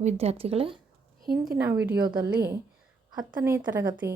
ವಿದ್ಯಾರ್ಥಿಗಳೇ, ಹಿಂದಿನ ವಿಡಿಯೋದಲ್ಲಿ ಹತ್ತನೇ ತರಗತಿ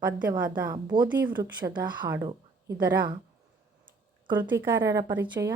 ಪದ್ಯವಾದ ಬೋಧಿ ವೃಕ್ಷದ ಹಾಡು. ಇದರ ಕೃತಿಕಾರರ ಪರಿಚಯ,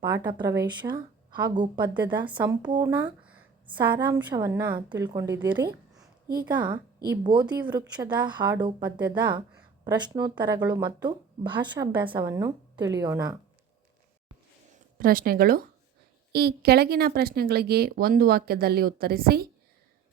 ಪಾಠ ಪ್ರವೇಶ ಹಾಗೂ ಪದ್ಯದ ಸಂಪೂರ್ಣ ಸಾರಾಂಶವನ್ನು ತಿಳ್ಕೊಂಡಿದ್ದೀರಿ. ಈಗ ಈ ಬೋಧಿ ವೃಕ್ಷದ ಹಾಡು ಪದ್ಯದ ಪ್ರಶ್ನೋತ್ತರಗಳು ಮತ್ತು ಭಾಷಾಭ್ಯಾಸವನ್ನು ತಿಳಿಯೋಣ. ಪ್ರಶ್ನೆಗಳು ಈ ಕೆಳಗಿನ ಪ್ರಶ್ನೆಗಳಿಗೆ ಒಂದು ವಾಕ್ಯದಲ್ಲಿ ಉತ್ತರಿಸಿ.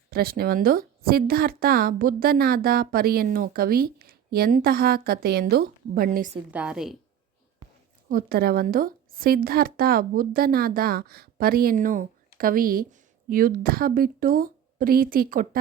ಪ್ರಶ್ನೆ ಒಂದು, ಸಿದ್ಧಾರ್ಥ ಬುದ್ಧನಾದ ಪರಿಯನ್ನು ಕವಿ ಎಂತಹ ಕಥೆಯೆಂದು ಬಣ್ಣಿಸಿದ್ದಾರೆ? ಉತ್ತರ ಒಂದು, ಸಿದ್ಧಾರ್ಥ ಬುದ್ಧನಾದ ಪರಿಯನ್ನು ಕವಿ ಯುದ್ಧ ಬಿಟ್ಟು ಪ್ರೀತಿ ಕೊಟ್ಟ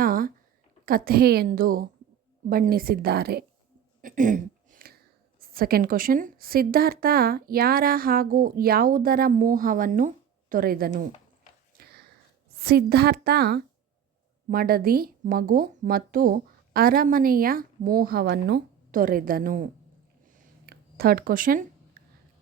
ಕಥೆ ಎಂದು ಬಣ್ಣಿಸಿದ್ದಾರೆ. ಸೆಕೆಂಡ್ ಕ್ವಶನ್ ಸಿದ್ಧಾರ್ಥ ಯಾರ ಹಾಗೂ ಯಾವುದರ ಮೋಹವನ್ನು ತೊರೆದನು. ಸಿದ್ಧಾರ್ಥ, ಮಡದಿ, ಮಗು ಮತ್ತು ಅರಮನೆಯ ಮೋಹವನ್ನು ತೊರೆದನು. ಥರ್ಡ್ ಕ್ವಶನ್,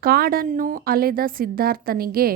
ಕಾಡನ್ನು ಅಲೆದ ಸಿದ್ಧಾರ್ಥನಿಗೆ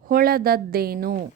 ಹೊಳೆದದ್ದೇನು?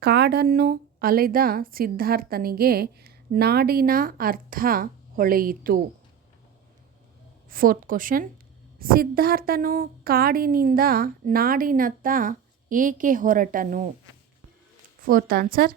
ಕಾಡನ್ನು ಅಲೆದ ಸಿದ್ಧಾರ್ಥನಿಗೆ ನಾಡಿನ ಅರ್ಥ ಹೊಳೆಯಿತು. ಫೋರ್ತ್ ಕ್ವಶನ್ ಸಿದ್ಧಾರ್ಥನು ಕಾಡಿನಿಂದ ನಾಡಿನತ್ತ ಏಕೆ ಹೊರಟನು? ಫೋರ್ತ್ ಆನ್ಸರ್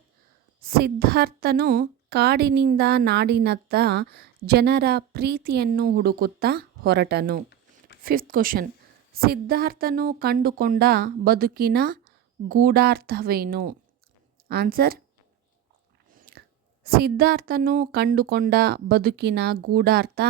ಸಿದ್ಧಾರ್ಥನು ಕಾಡಿನಿಂದ ನಾಡಿನತ್ತ ಜನರ ಪ್ರೀತಿಯನ್ನು ಹುಡುಕುತ್ತಾ ಹೊರಟನು. ಫಿಫ್ತ್ ಕ್ವಶನ್ ಸಿದ್ಧಾರ್ಥನು ಕಂಡುಕೊಂಡ ಬದುಕಿನ ಗೂಢಾರ್ಥವೇನು? ಆನ್ಸರ್ ಸಿದ್ಧಾರ್ಥನು ಕಂಡುಕೊಂಡ ಬದುಕಿನ ಗೂಢಾರ್ಥ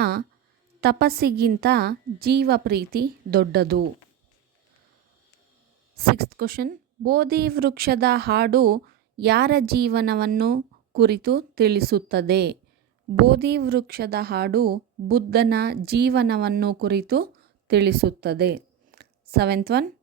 ತಪಸ್ಸಿಗಿಂತ ಜೀವ ಪ್ರೀತಿ ದೊಡ್ಡದು. ಸಿಕ್ಸ್ತ್ ಕ್ವಶನ್ ಬೋಧಿ ವೃಕ್ಷದ ಹಾಡು ಯಾರ ಜೀವನವನ್ನು ಕುರಿತು ತಿಳಿಸುತ್ತದೆ? ಬೋಧಿ ವೃಕ್ಷದ ಹಾಡು ಬುದ್ಧನ ಜೀವನವನ್ನು ಕುರಿತು ತಿಳಿಸುತ್ತದೆ. ಸೆವೆಂತ್ ಒನ್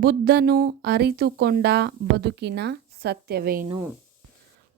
ಬುದ್ಧನು ಅರಿತುಕೊಂಡ ಬದುಕಿನ ಸತ್ಯವೇನು?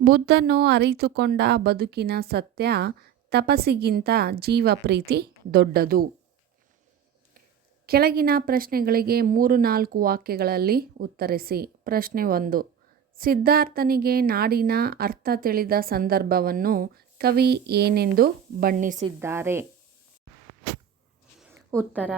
ಬುದ್ಧನು ಅರಿತುಕೊಂಡ ಬದುಕಿನ ಸತ್ಯ ತಪಸ್ಸಿಗಿಂತ ಜೀವ ಪ್ರೀತಿ ದೊಡ್ಡದು. ಕೆಳಗಿನ ಪ್ರಶ್ನೆಗಳಿಗೆ ಮೂರು ನಾಲ್ಕು ವಾಕ್ಯಗಳಲ್ಲಿ ಉತ್ತರಿಸಿ. ಪ್ರಶ್ನೆ ಒಂದು, ಸಿದ್ಧಾರ್ಥನಿಗೆ ನಾಡಿನ ಅರ್ಥ ತಿಳಿದ ಸಂದರ್ಭವನ್ನು ಕವಿ ಏನೆಂದು ಬಣ್ಣಿಸಿದ್ದಾರೆ? ಉತ್ತರ,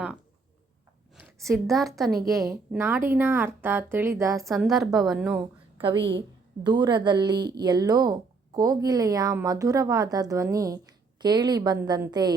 ಸಿದ್ಧಾರ್ಥನಿಗೆ ನಾಡಿನ ಅರ್ಥ ತಿಳಿದ ಸಂದರ್ಭವನ್ನು ಕವಿ ದೂರದಲ್ಲಿ ಎಲ್ಲೋ ಕೋಗಿಲೆಯ ಮಧುರವಾದ ಧ್ವನಿ ಕೇಳಿಬಂದಂತೆ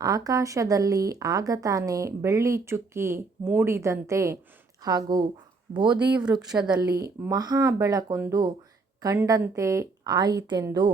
ಆಕಾಶದಲ್ಲಿ ಆಗತಾನೆ ಬೆಳ್ಳಿ ಚುಕ್ಕಿ ಮೂಡಿದಂತೆ ಹಾಗೂ ಬೋಧಿ ವೃಕ್ಷದಲ್ಲಿ ಮಹಾ ಬೆಳಕೊಂದು ಕಂಡಂತೆ ಆಯಿತೆಂದು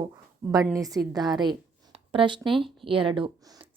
ಬಣ್ಣಿಸಿದ್ದಾರೆ. ಪ್ರಶ್ನೆ ಎರಡು.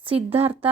ಸಿದ್ಧಾರ್ಥ,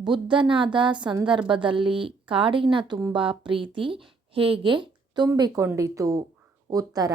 ಬುದ್ಧನಾದ ಸಂದರ್ಭದಲ್ಲಿ ಕಾಡಿನ ತುಂಬ ಪ್ರೀತಿ ಹೇಗೆ ತುಂಬಿಕೊಂಡಿತು? ಉತ್ತರ.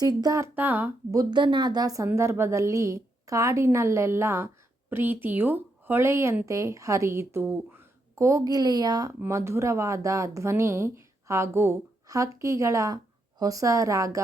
ಸಿದ್ಧಾರ್ಥ ಬುದ್ಧನಾದ ಸಂದರ್ಭದಲ್ಲಿ ಕಾಡಿನಲ್ಲೆಲ್ಲ ಪ್ರೀತಿಯು ಹೊಳೆಯಂತೆ ಹರಿಯಿತು. ಕೋಗಿಲೆಯ ಮಧುರವಾದ ಧ್ವನಿ ಹಾಗೂ ಹಕ್ಕಿಗಳ ಹೊಸ ರಾಗ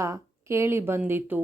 ಕೇಳಿಬಂದಿತು.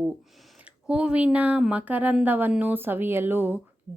ಹೂವಿನ ಮಕರಂದವನ್ನು ಸವಿಯಲು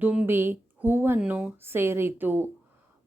ದುಂಬಿ ಹೂವನ್ನು ಸೇರಿತು.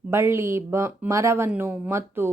ಬಳ್ಳಿ, ಬ, ಮರವನ್ನು ಮತ್ತು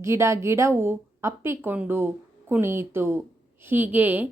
ಗಿಡ, ಗಿಡವು ಅಪ್ಪಿಕೊಂಡು ಕುಣಿಯಿತು. ಹೀಗೆ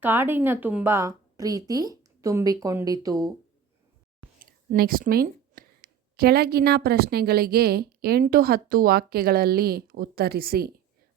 ಕಾಡಿನ ತುಂಬ ಪ್ರೀತಿ ತುಂಬಿಕೊಂಡಿತು. ನೆಕ್ಸ್ಟ್ ಮೀನ್, ಕೆಳಗಿನ ಪ್ರಶ್ನೆಗಳಿಗೆ ಎಂಟು ಹತ್ತು ವಾಕ್ಯಗಳಲ್ಲಿ ಉತ್ತರಿಸಿ.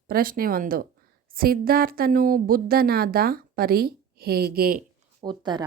ಪ್ರಶ್ನೆ ಒಂದು, ಸಿದ್ಧಾರ್ಥನು ಬುದ್ಧನಾದ ಪರಿ ಹೇಗೆ? ಉತ್ತರ,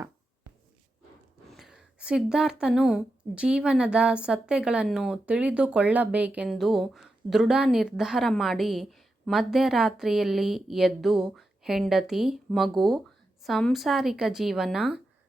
ಸಿದ್ಧಾರ್ಥನು ಜೀವನದ ಸತ್ಯಗಳನ್ನು ತಿಳಿದುಕೊಳ್ಳಬೇಕೆಂದು ದೃಢ ನಿರ್ಧಾರ ಮಾಡಿ ಮಧ್ಯರಾತ್ರಿಯಲ್ಲಿ ಎದ್ದು ಹೆಂಡತಿ, ಮಗು, ಸಾಂಸಾರಿಕ ಜೀವನ,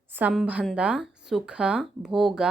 ಸಂಬಂಧ, ಸುಖ, ಭೋಗ,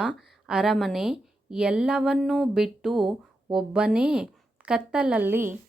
ಅರಮನೆ ಎಲ್ಲವನ್ನೂ ಬಿಟ್ಟು ಒಬ್ಬನೇ ಕತ್ತಲಲ್ಲಿ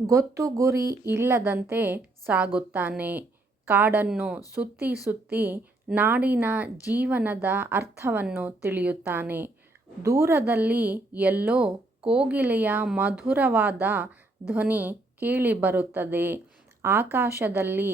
ಗೊತ್ತು ಗುರಿ ಇಲ್ಲದಂತೆ ಸಾಗುತ್ತಾನೆ. ಕಾಡನ್ನು ಸುತ್ತಿ ಸುತ್ತಿ ನಾಡಿನ ಜೀವನದ ಅರ್ಥವನ್ನು ತಿಳಿಯುತ್ತಾನೆ. ದೂರದಲ್ಲಿ ಎಲ್ಲೋ ಕೋಗಿಲೆಯ ಮಧುರವಾದ ಧ್ವನಿ ಕೇಳಿಬರುತ್ತದೆ ಆಕಾಶದಲ್ಲಿ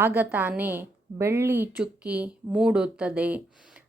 ಆಗತಾನೆ ಬೆಳ್ಳಿ ಚುಕ್ಕಿ ಮೂಡುತ್ತದೆ.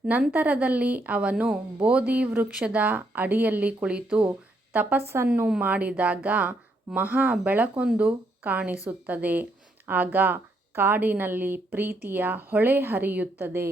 ನಂತರದಲ್ಲಿ ಅವನು ಬೋಧಿ ವೃಕ್ಷದ ಅಡಿಯಲ್ಲಿ ಕುಳಿತು ತಪಸ್ಸನ್ನು ಮಾಡಿದಾಗ ಮಹಾ ಬೆಳಕೊಂದು ಕಾಣಿಸುತ್ತದೆ. ಆಗ ಕಾಡಿನಲ್ಲಿ ಪ್ರೀತಿಯ ಹೊಳೆ ಹರಿಯುತ್ತದೆ.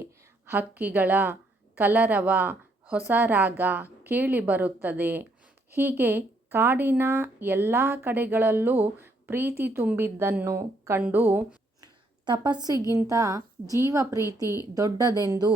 ಹಕ್ಕಿಗಳ ಕಲರವ ಹೊಸ ರಾಗ ಕೇಳಿಬರುತ್ತದೆ ಹೀಗೆ ಕಾಡಿನ ಎಲ್ಲ ಕಡೆಗಳಲ್ಲೂ ಪ್ರೀತಿ ತುಂಬಿದ್ದನ್ನು ಕಂಡು ತಪಸ್ಸಿಗಿಂತ ಜೀವಪ್ರೀತಿ ದೊಡ್ಡದೆಂದು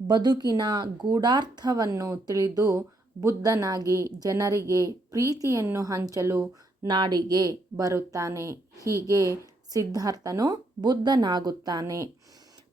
ಬದುಕಿನ ಗೂಢಾರ್ಥವನ್ನು ತಿಳಿದು ಬುದ್ಧನಾಗಿ ಜನರಿಗೆ ಪ್ರೀತಿಯನ್ನು ಹಂಚಲು ನಾಡಿಗೆ ಬರುತ್ತಾನೆ. ಹೀಗೆ ಸಿದ್ಧಾರ್ಥನು ಬುದ್ಧನಾಗುತ್ತಾನೆ.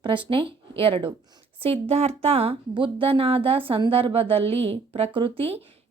ಪ್ರಶ್ನೆ ಎರಡು. ಸಿದ್ಧಾರ್ಥ ಬುದ್ಧನಾದ ಸಂದರ್ಭದಲ್ಲಿ ಪ್ರಕೃತಿ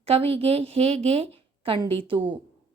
ಕವಿಗೆ ಹೇಗೆ ಕಂಡಿತು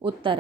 ಉತ್ತರ.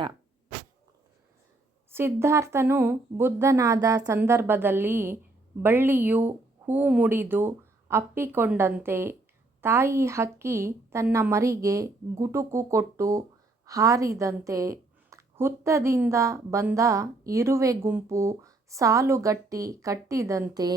ಸಿದ್ಧಾರ್ಥನು ಬುದ್ಧನಾದ ಸಂದರ್ಭದಲ್ಲಿ ಬಳ್ಳಿಯು ಹೂ ಮುಡಿದು ಅಪ್ಪಿಕೊಂಡಂತೆ ತಾಯಿ ಹಕ್ಕಿ ತನ್ನ ಮರಿಗೆ ಗುಟುಕು ಕೊಟ್ಟು ಹಾರಿದಂತೆ ಹುತ್ತದಿಂದ ಬಂದ ಇರುವೆ ಗುಂಪು ಸಾಲುಗಟ್ಟಿ ಕಟ್ಟಿದಂತೆ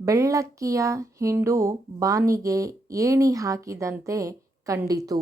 ಬೆಳ್ಳಕ್ಕಿಯ ಹಿಂಡು ಬಾನಿಗೆ ಏಣಿ ಹಾಕಿದಂತೆ ಕಂಡಿತು.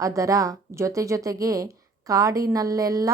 ಅದರ ಜೊತೆ ಜೊತೆಗೆ ಕಾಡಿನಲ್ಲೆಲ್ಲ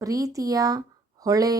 ಪ್ರೀತಿಯ ಹೊಳೆ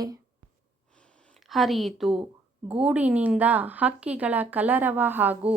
ಹರಿಯಿತು. ಗೂಡಿನಿಂದ ಹಕ್ಕಿಗಳ ಕಲರವ ಹಾಗೂ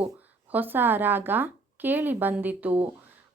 ಹೊಸ ರಾಗ ಕೇಳಿಬಂದಿತು.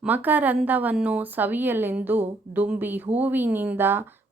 ಮಕರಂದವನ್ನು ಸವಿಯಲೆಂದು ದುಂಬಿ ಹೂವಿನಿಂದ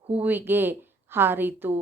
ಹೂವಿಗೆ ಹಾರಿತು.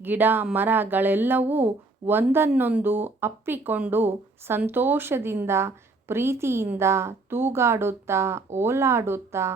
ಗಿಡ ಮರಗಳೆಲ್ಲವೂ ಒಂದನ್ನೊಂದು ಅಪ್ಪಿಕೊಂಡು ಸಂತೋಷದಿಂದ ಪ್ರೀತಿಯಿಂದ ತೂಗಾಡುತ್ತಾ, ಓಲಾಡುತ್ತಾ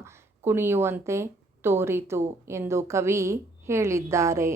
ಕುಣಿಯುವಂತೆ ತೋರಿತು ಎಂದು ಕವಿ ಹೇಳಿದ್ದಾರೆ.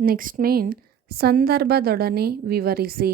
ನೆಕ್ಸ್ಟ್ ಮೇನ್, ಸಂದರ್ಭದೊಡನೆ ವಿವರಿಸಿ.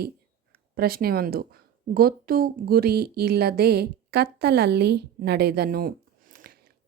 ಪ್ರಶ್ನೆ ಒಂದು, ಗೊತ್ತು ಗುರಿ ಇಲ್ಲದೆ ಕತ್ತಲಲ್ಲಿ ನಡೆದನು.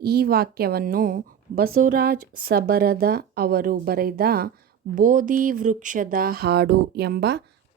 ಈ ವಾಕ್ಯವನ್ನು ಬಸವರಾಜ್ ಸಬರದ ಅವರು ಬರೆದ ಬೋಧಿ ವೃಕ್ಷದ ಹಾಡು ಎಂಬ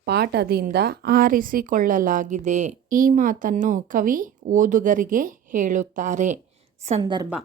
ಪಾಠದಿಂದ ಆರಿಸಿಕೊಳ್ಳಲಾಗಿದೆ. ಈ ಮಾತನ್ನು ಕವಿ ಓದುಗರಿಗೆ ಹೇಳುತ್ತಾರೆ. ಸಂದರ್ಭ.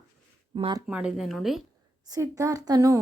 ಮಾರ್ಕ್ ಮಾಡಿದೆ ನೋಡಿ. ಸಿದ್ಧಾರ್ಥನು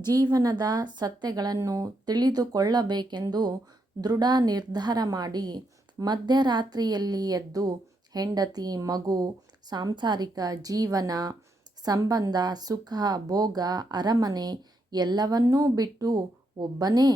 ಜೀವನದ ಸತ್ಯಗಳನ್ನು ತಿಳಿದುಕೊಳ್ಳಬೇಕೆಂದು ದೃಢ ನಿರ್ಧಾರ ಮಾಡಿ ಮಧ್ಯರಾತ್ರಿಯಲ್ಲಿ ಎದ್ದು ಹೆಂಡತಿ, ಮಗು, ಸಾಂಸಾರಿಕ ಜೀವನ, ಸಂಬಂಧ, ಸುಖ, ಭೋಗ, ಅರಮನೆ ಎಲ್ಲವನ್ನೂ ಬಿಟ್ಟು ಒಬ್ಬನೇ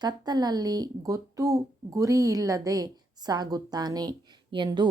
ಕತ್ತಲಲ್ಲಿ ಗೊತ್ತು ಗುರಿಯಿಲ್ಲದೆ ಸಾಗುತ್ತಾನೆ ಎಂದು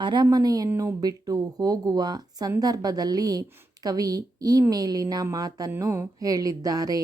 ಅರಮನೆಯನ್ನು ಬಿಟ್ಟು ಹೋಗುವ ಸಂದರ್ಭದಲ್ಲಿ ಕವಿ ಈ ಮೇಲಿನ ಮಾತನ್ನು ಹೇಳಿದ್ದಾರೆ.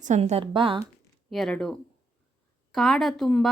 ಸಂದರ್ಭ ಎರಡು. ಕಾಡ ತುಂಬ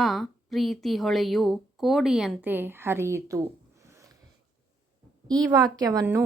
ಪ್ರೀತಿ ಹೊಳೆಯು ಕೋಡಿಯಂತೆ ಹರಿಯಿತು. ಈ ವಾಕ್ಯವನ್ನು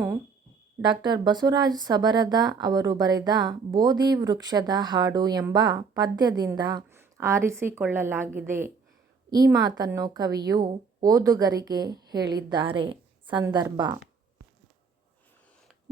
ಡಾಕ್ಟರ್ ಬಸವರಾಜ್ ಸಬರದ ಅವರು ಬರೆದ ಬೋಧಿ ವೃಕ್ಷದ ಹಾಡು ಎಂಬ ಪದ್ಯದಿಂದ ಆರಿಸಿಕೊಳ್ಳಲಾಗಿದೆ. ಈ ಮಾತನ್ನು ಕವಿಯು ಓದುಗರಿಗೆ ಹೇಳಿದ್ದಾರೆ. ಸಂದರ್ಭ.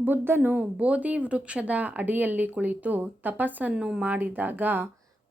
ಬುದ್ಧನು ಬೋಧಿ ವೃಕ್ಷದ ಅಡಿಯಲ್ಲಿ ಕುಳಿತು ತಪಸ್ಸನ್ನು ಮಾಡಿದಾಗ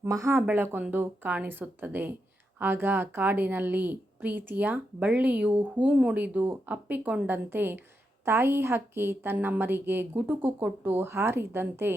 ಮಹಾ ಬೆಳಕೊಂದು ಕಾಣಿಸುತ್ತದೆ. ಆಗ ಕಾಡಿನಲ್ಲಿ ಪ್ರೀತಿಯ ಬಳ್ಳಿಯು ಹೂ ಮುಡಿದು ಅಪ್ಪಿಕೊಂಡಂತೆ ತಾಯಿ ಹಕ್ಕಿ ತನ್ನ ಮರಿಗೆ ಗುಟುಕು ಕೊಟ್ಟು ಹಾರಿದಂತೆ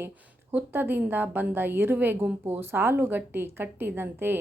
ಹುತ್ತದಿಂದ ಬಂದ ಇರುವೆ ಗುಂಪು ಸಾಲುಗಟ್ಟಿ ಕಟ್ಟಿದಂತೆ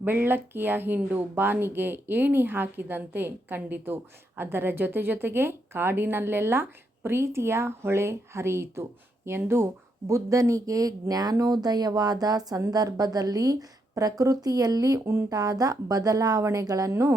ಬೆಳ್ಳಕ್ಕಿಯ ಹಿಂಡು ಬಾನಿಗೆ ಏಣಿ ಹಾಕಿದಂತೆ ಕಂಡಿತು. ಅದರ ಜೊತೆ ಜೊತೆಗೆ ಕಾಡಿನಲ್ಲೆಲ್ಲ ಪ್ರೀತಿಯ ಹೊಳೆ ಹರಿಯಿತು ಎಂದು ಬುದ್ಧನಿಗೆ ಜ್ಞಾನೋದಯವಾದ ಸಂದರ್ಭದಲ್ಲಿ ಪ್ರಕೃತಿಯಲ್ಲಿ ಉಂಟಾದ ಬದಲಾವಣೆಗಳನ್ನು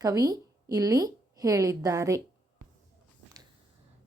ಕವಿ ಇಲ್ಲಿ ಹೇಳಿದ್ದಾರೆ.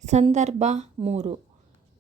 ಸಂದರ್ಭ ಮೂರು.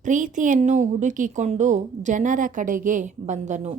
ಪ್ರೀತಿಯನ್ನು ಹುಡುಕಿಕೊಂಡು ಜನರ ಕಡೆಗೆ ಬಂದನು.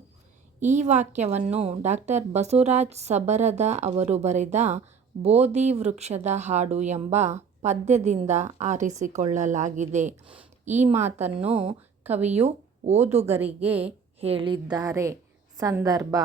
ಈ ವಾಕ್ಯವನ್ನು ಡಾಕ್ಟರ್ ಬಸವರಾಜ್ ಸಬರದ ಅವರು ಬರೆದ ಬೋಧಿ ವೃಕ್ಷದ ಹಾಡು ಎಂಬ ಪದ್ಯದಿಂದ ಆರಿಸಿಕೊಳ್ಳಲಾಗಿದೆ. ಈ ಮಾತನ್ನು ಕವಿಯು ಓದುಗರಿಗೆ ಹೇಳಿದ್ದಾರೆ. ಸಂದರ್ಭ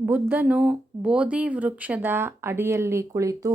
ಬುದ್ಧನು ಬೋಧಿ ವೃಕ್ಷದ ಅಡಿಯಲ್ಲಿ ಕುಳಿತು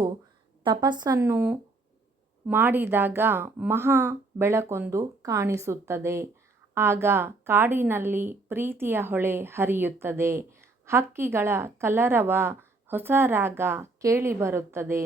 ತಪಸ್ಸನ್ನು ಮಾಡಿದಾಗ ಮಹಾ ಬೆಳಕೊಂದು ಕಾಣಿಸುತ್ತದೆ. ಆಗ ಕಾಡಿನಲ್ಲಿ ಪ್ರೀತಿಯ ಹೊಳೆ ಹರಿಯುತ್ತದೆ. ಹಕ್ಕಿಗಳ ಕಲರವ ಹೊಸ ರಾಗ ಕೇಳಿಬರುತ್ತದೆ.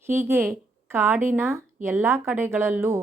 ಹೀಗೆ ಕಾಡಿನ ಎಲ್ಲ ಕಡೆಗಳಲ್ಲೂ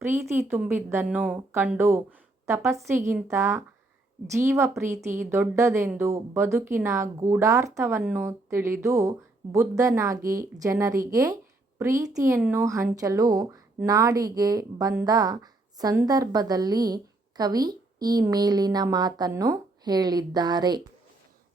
ಪ್ರೀತಿ ತುಂಬಿದ್ದನ್ನು ಕಂಡು ತಪಸ್ಸಿಗಿಂತ ಜೀವ ಪ್ರೀತಿ ದೊಡ್ಡದೆಂದು ಬದುಕಿನ ಗೂಢಾರ್ಥವನ್ನು ತಿಳಿದು ಬುದ್ಧನಾಗಿ ಜನರಿಗೆ ಪ್ರೀತಿಯನ್ನು ಹಂಚಲು ನಾಡಿಗೆ ಬಂದ ಸಂದರ್ಭದಲ್ಲಿ ಕವಿ ಈ ಮೇಲಿನ ಮಾತನ್ನು ಹೇಳಿದ್ದಾರೆ.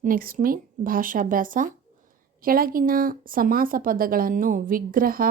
ನೆಕ್ಸ್ಟ್ ಮೀನ್ ಭಾಷಾಭ್ಯಾಸ. ಕೆಳಗಿನ ಸಮಾಸ ಪದಗಳನ್ನು ವಿಗ್ರಹ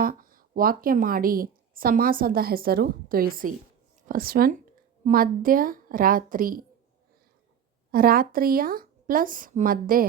ವಾಕ್ಯ ಮಾಡಿ ಸಮಾಸದ ಹೆಸರು ತಿಳಿಸಿ. ಫಸ್ಟ್ ಒನ್ ಮಧ್ಯರಾತ್ರಿ ರಾತ್ರಿಯ ಪ್ಲಸ್ ಮಧ್ಯೆ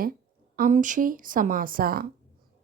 ಅಂಶಿ ಸಮಾಸ.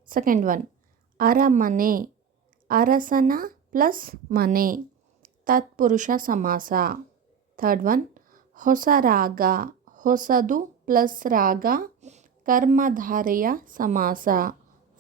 ಸೆಕೆಂಡ್ ಒನ್ ಅರಮನೆ, ಅರಸನ ಪ್ಲಸ್ ಮನೆ, ತತ್ಪುರುಷ ಸಮಾಸ. ಥರ್ಡ್ ಒನ್, ಹೊಸ ರಾಗ, ಹೊಸದು ಪ್ಲಸ್ ರಾಗ, ಕರ್ಮಧಾರೆಯ ಸಮಾಸ.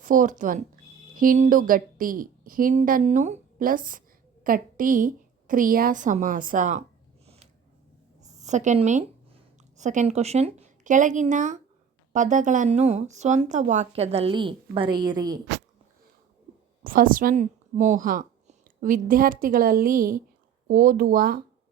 ಫೋರ್ತ್ ಒನ್ ಹಿಂಡುಗಟ್ಟಿ ಹಿಂಡನ್ನು ಪ್ಲಸ್ ಕಟ್ಟಿ ಕ್ರಿಯಾ ಸಮಾಸ. ಸೆಕೆಂಡ್ ಮೇನ್, ಸೆಕೆಂಡ್ ಕ್ವಶನ್, ಕೆಳಗಿನ ಪದಗಳನ್ನು ಸ್ವಂತ ವಾಕ್ಯದಲ್ಲಿ ಬರೆಯಿರಿ. ಫಸ್ಟ್ ಒನ್ ಮೋಹ. ವಿದ್ಯಾರ್ಥಿಗಳಲ್ಲಿ ಓದುವ,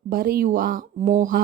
ಬರೆಯುವ ಮೋಹ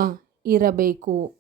ಇರಬೇಕು.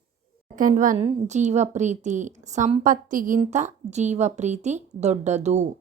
ಸೆಕೆಂಡ್ ಒನ್ ಜೀವ ಪ್ರೀತಿ ಸಂಪತ್ತಿಗಿಂತ ಜೀವ ಪ್ರೀತಿ ದೊಡ್ಡದು.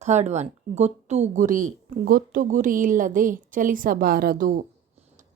ಥರ್ಡ್ ಒನ್ ಗೊತ್ತು ಗುರಿ. ಗೊತ್ತು ಗುರಿ ಇಲ್ಲದೆ ಚಲಿಸಬಾರದು.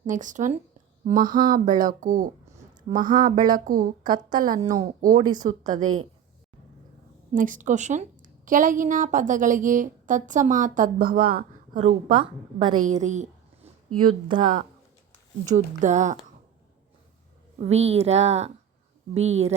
ನೆಕ್ಸ್ಟ್ ಒನ್ ಮಹಾಬೆಳಕು. ಮಹಾಬೆಳಕು ಕತ್ತಲನ್ನು ಓಡಿಸುತ್ತದೆ. ನೆಕ್ಸ್ಟ್ ಕ್ವಶನ್ ಕೆಳಗಿನ ಪದಗಳಿಗೆ ತತ್ಸಮ ತದ್ಭವ ರೂಪ ಬರೆಯಿರಿ. ಯುದ್ಧ, ಜುದ್ಧ, ವೀರ, ಬೀರ,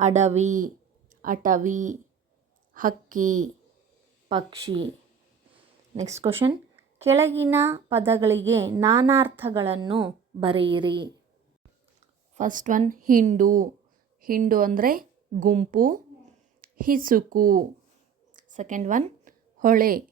ಅಡವಿ, ಅಟವಿ, ಹಕ್ಕಿ, ಪಕ್ಷಿ. ನೆಕ್ಸ್ಟ್ ಕ್ವಶನ್ ಕೆಳಗಿನ ಪದಗಳಿಗೆ ನಾನಾರ್ಥಗಳನ್ನು ಬರೆಯಿರಿ. ಫಸ್ಟ್ ಒನ್ ಹಿಂಡು. ಹಿಂಡು ಅಂದರೆ ಗುಂಪು. ಹಿಸುಕು. ಸೆಕೆಂಡ್ ಒನ್ ಹೊಳೆ.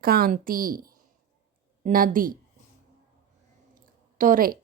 ಕಾಂತಿ. ನದಿ. ತೊರೆ.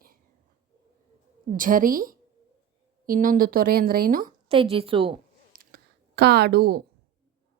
ಝರಿ. ಇನ್ನೊಂದು ತೊರೆ ಅಂದರೆ ಏನು? ತ್ಯಜಿಸು. ಕಾಡು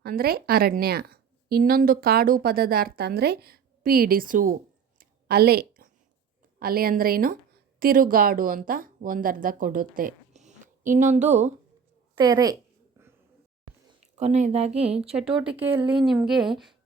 ಅಂದರೆ ಅರಣ್ಯ. ಇನ್ನೊಂದು ಕಾಡು ಪದದ ಅರ್ಥ ಅಂದರೆ ಪೀಡಿಸು. ಅಲೆ. ಅಲೆ ಅಂದರೆ ಏನು? ತಿರುಗಾಡು ಅಂತ ಒಂದರ್ಧ ಕೊಡುತ್ತೆ. ಇನ್ನೊಂದು ತೆರೆ. ಕೊನೆಯದಾಗಿ, ಚಟುವಟಿಕೆಯಲ್ಲಿ ನಿಮಗೆ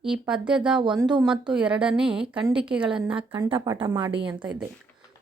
ಈ ಪದ್ಯದ ಒಂದು ಮತ್ತು ಎರಡನೇ ಖಂಡಿಕೆಗಳನ್ನು ಕಂಠಪಾಠ ಮಾಡಿ ಅಂತ ಇದೆ.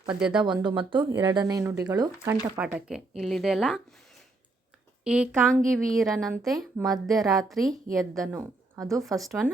ಪದ್ಯದ ಒಂದು ಮತ್ತು ಎರಡನೇ ನುಡಿಗಳು ಕಂಠಪಾಠಕ್ಕೆ. ಇಲ್ಲಿದೆ ಅಲ್ಲ. ಏಕಾಂಗಿ ವೀರನಂತೆ ಮಧ್ಯರಾತ್ರಿ ಎದ್ದನು. ಅದು ಫಸ್ಟ್ ಒನ್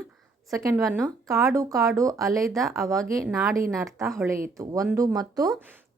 ಸೆಕೆಂಡ್ ಒನ್ನು ಕಾಡು ಕಾಡು ಅಲೆದ ಅವಾಗೆ ನಾಡಿನರ್ಥ ಹೊಳೆಯಿತು. ಒಂದು ಮತ್ತು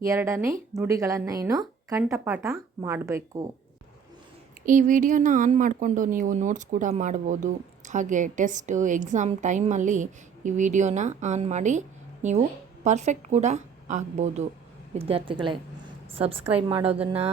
ಎರಡನೇ ನುಡಿಗಳನ್ನು ಏನು ಕಂಠಪಾಠ ಮಾಡಬೇಕು. ಈ ವಿಡಿಯೋನ ಆನ್ ಮಾಡಿಕೊಂಡು ನೀವು ನೋಟ್ಸ್ ಕೂಡ ಮಾಡ್ಬೋದು. ಹಾಗೆ ಟೆಸ್ಟ್ ಎಕ್ಸಾಮ್ ಟೈಮಲ್ಲಿ ಈ ವಿಡಿಯೋನ ಆನ್ ಮಾಡಿ ನೀವು ಪರ್ಫೆಕ್ಟ್ ಕೂಡ ಆಗ್ಬೋದು. ವಿದ್ಯಾರ್ಥಿಗಳೇ ಸಬ್ಸ್ಕ್ರೈಬ್ ಮಾಡೋದನ್ನು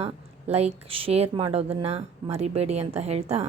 ಲೈಕ್ ಶೇರ್ ಮಾಡೋದನ್ನು ಮರಿಬೇಡಿ ಅಂತ ಹೇಳ್ತಾ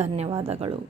ಧನ್ಯವಾದಗಳು.